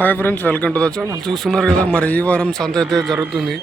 Hi friends welcome to the channel చూస్తున్నారు కదా మరి ఈ వారం సంత అయితే జరుగుతుంది.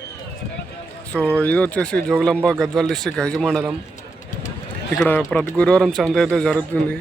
సో ఇది వచ్చేసి జోగులాంబ గద్వాల్ డిస్టిక్ హైజ మండలం. ఇక్కడ ప్రతి గురువారం సంత అయితే జరుగుతుంది.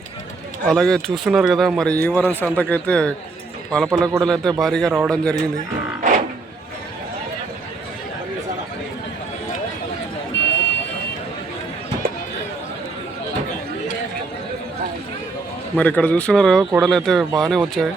అలాగే చూస్తున్నారు కదా మరి ఈ వారం సంతకైతే పలపల్లకూడలు అయితే భారీగా రావడం జరిగింది. మరి ఇక్కడ చూస్తున్నారు కదా కూడలు అయితే బాగానే వచ్చాయి.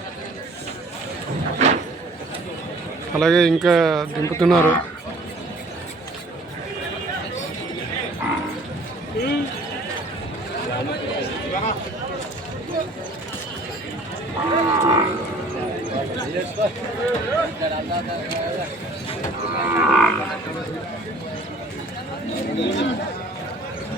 అలాగే ఇంకా దింపుతున్నారు.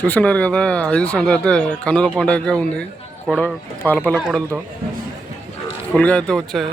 చూస్తున్నారు కదా ఐదు సంత అయితే కన్నుల పండుగగా ఉంది. కొడ పాలపల్ల కొడలతో ఫుల్గా అయితే వచ్చాయి.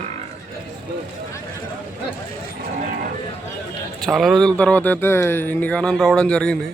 చాలా రోజుల తర్వాత అయితే ఇన్ని గానం రావడం జరిగింది.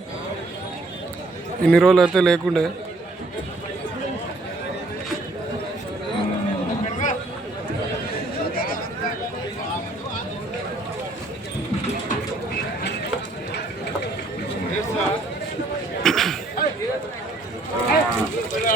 ఇన్ని రోజులు అయితే లేకుండే.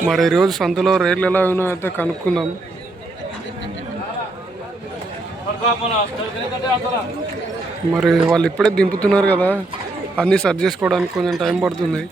మరి ఈరోజు సంతలో రేట్లు ఎలా ఉన్నాయో అయితే కనుక్కుందాం. మరి వాళ్ళు ఇప్పుడే దింపుతున్నారు కదా అన్నీ సర్చ్ చేసుకోవడానికి కొంచెం టైం పడుతుంది.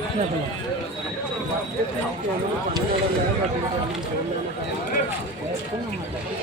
ترجمة نانسي قنقر